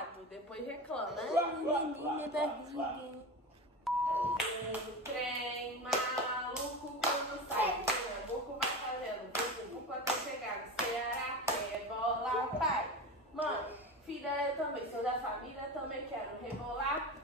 viado, depois reclama. Ai, menina, barriga. O trem maluco quando sai, o Pernambuco vai fazendo Pernambuco até chegar no Ceará, rebola, pai. Mãe, filha, eu também sou da família, também quero rebolar.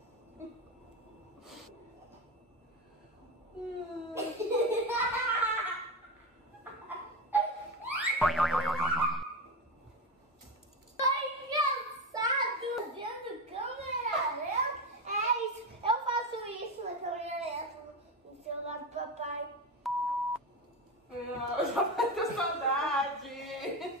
Não, já vai ter saudade.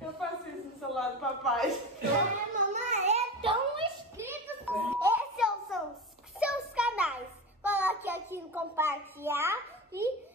Eu faço isso no celular do papai. É, mamãe, é tão inscrito. Esses é são seus canais. Coloque aqui no compartilhar e...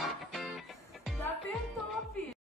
Thank you.